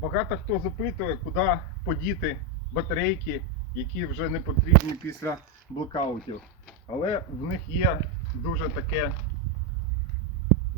Багато хто запитує, куди подіти батарейки, які вже не потрібні після блокаутів. Але в них є дуже таке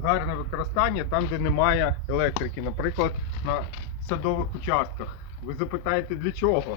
гарне використання там, де немає електрики, наприклад, на садових участках. Ви запитаєте для чого?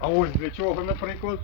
А ось для чого, наприклад.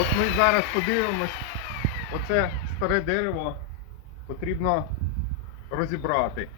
От ми зараз подивимось, оце старе дерево потрібно розібрати.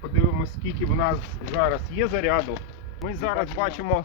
Подивимось, скільки в нас зараз є заряду. Ми зараз бачимо,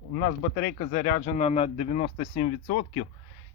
у нас батарейка заряджена на 97%.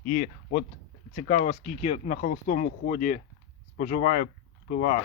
І от цікаво, скільки на холостому ході споживає пила.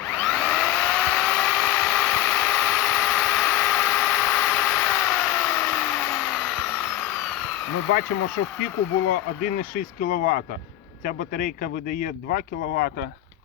Ми бачимо, що в піку було 1,6 кВт. Ця батарейка видає 2 кВт.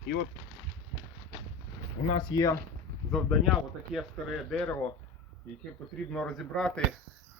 І от у нас є завдання, отаке старе дерево, яке потрібно розібрати.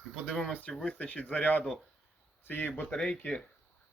І подивимося, чи вистачить заряду цієї батарейки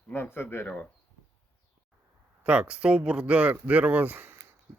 на це дерево. Так, стовбур дерева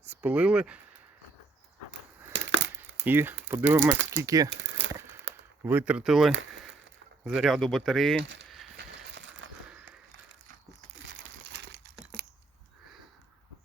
спилили. І подивимось, скільки витратили заряду батареї.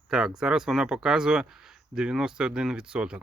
Так, зараз вона показує 91%.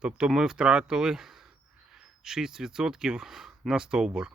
Тобто ми втратили 6% на стовбур.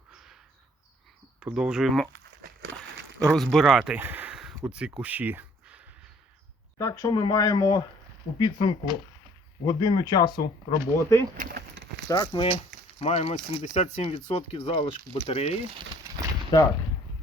Продовжуємо розбирати оці кущі. Так, що ми маємо у підсумку годину часу роботи. Так, ми маємо 77% залишку батареї. Так,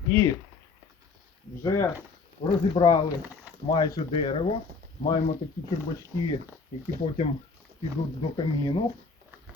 і вже розібрали майже дерево. Маємо такі чурбачки, які потім підуть до каміну.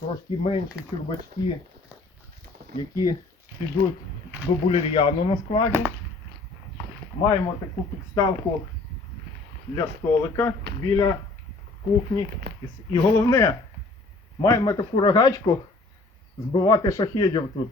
Трошки менші чурбачки, які підуть до булір'яну на складі. Маємо таку підставку для столика біля кухні. І головне, маємо таку рогачку збивати шахедів тут.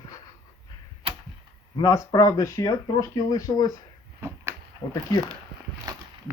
У нас, правда, ще трошки лишилось отаких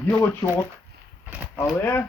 гілочок, але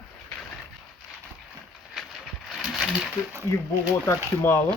їх, було так чимало.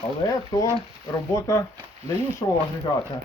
Але то робота для іншого агрегата.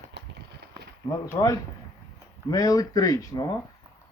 На жаль, не електричного.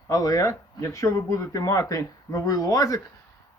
Але якщо ви будете мати новий луазик,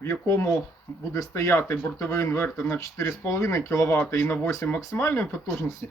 в якому буде стояти бортовий інвертор на 4,5 кВт і на 8 максимальної потужності,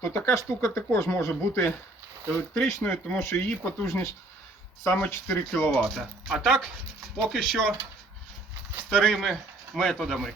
то така штука також може бути електричною, тому що її потужність саме 4 кВт. А так, поки що старими методами.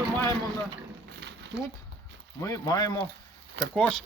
Ми маємо на... тут? Ми маємо також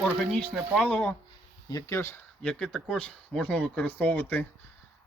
органічне паливо, яке, ж, яке також можна використовувати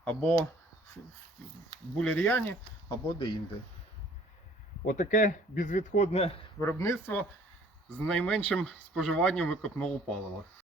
або в в або де-інде. Отаке безвідходне виробництво з найменшим споживанням викопного палива.